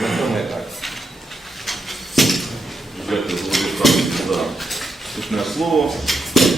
На цьому і так. Дякую голові фракції за вступне слово.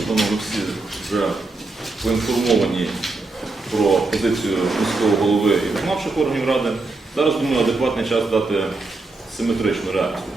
Думаю, ви всі вже поінформовані про позицію міського голови і виконавчих органів ради. Зараз, думаю, адекватний час дати симетричну реакцію.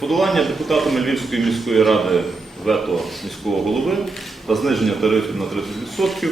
Подолання депутатами Львівської міської ради вето міського голови та зниження тарифів на 30%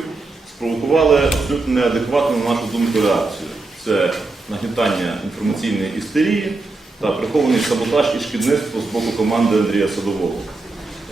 спровокували абсолютно неадекватну, на нашу думку, реакцію. Це нагнітання інформаційної істерії та прихований саботаж і шкідництво з боку команди Андрія Садового.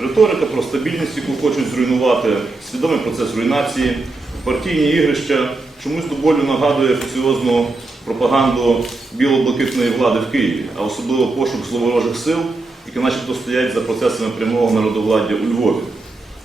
Риторика про стабільність, яку хочуть зруйнувати, свідомий процес руйнації, партійні ігрища чомусь до болю нагадує офіціозну пропаганду біло-блакитної влади в Києві, а особливо пошук зловорожих сил, які начебто стоять за процесами прямого народовладдя у Львові.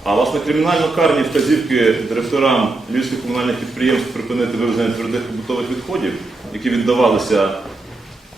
А власне кримінально-карні вказівки директорам львівських комунальних підприємств припинити вивезення твердих побутових відходів, які віддавалися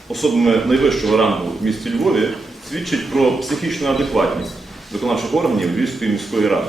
особами найвищого рангу в місті Львові, свідчить про психічну адекватність виконавчих органів Львівської міської ради.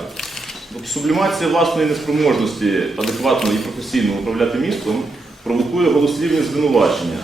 Тобто сублімація власної неспроможності адекватно і професійно управляти містом провокує голослівні звинувачення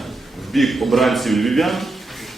в бік обранців львів'ян,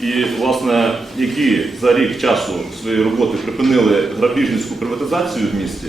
і, власне, які за рік часу своєї роботи припинили грабіжницьку приватизацію в місті,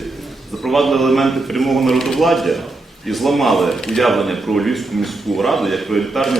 запровадили елементи прямого народовладдя і зламали уявлення про Львівську міську раду як про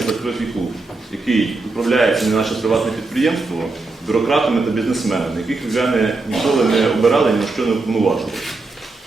закритий клуб, який управляється не наше приватне підприємство бюрократами та бізнесменами, яких львів'яни ніколи не обирали ні на що не уповноважували.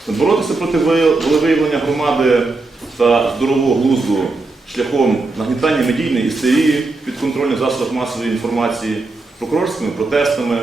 Боротися проти волевиявлення громади та здорового глузду шляхом нагнітання медійної істерії під контрольних засобах масової інформації, прокурорськими протестами,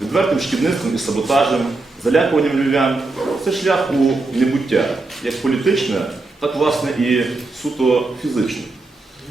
відвертим шкідництвом і саботажем, залякуванням львів'ян це шлях у небуття, як політичне, так власне і суто фізичне.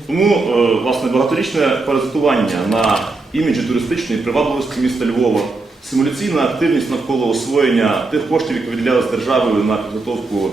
Тому е, власне багаторічне паразитування на іміджі туристичної привабливості міста Львова, симуляційна активність навколо освоєння тих коштів, які виділялися державою на підготовку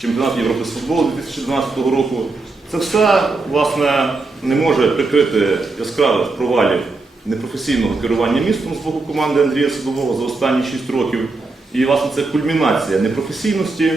чемпіонату Європи з футболу 2012 року, це все власне не може прикрити яскравих провалів непрофесійного керування містом з боку команди Андрія Садового за останні 6 років. І власне це кульмінація непрофесійності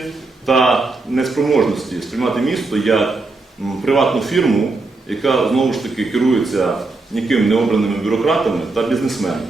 та неспроможності сприймати місто як приватну фірму, яка знову ж таки керується ніким не обраними бюрократами та бізнесменами.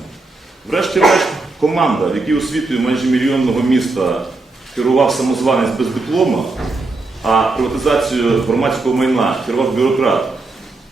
Врешті-решт, команда, в якій освітою майже мільйонного міста керував самозванець без диплома, а приватизацію громадського майна керував бюрократ,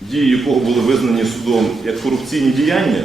дії якого були визнані судом як корупційні діяння,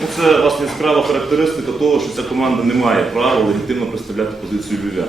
ну це власне яскрава характеристика того, що ця команда не має права легітимно представляти позицію львів'ян.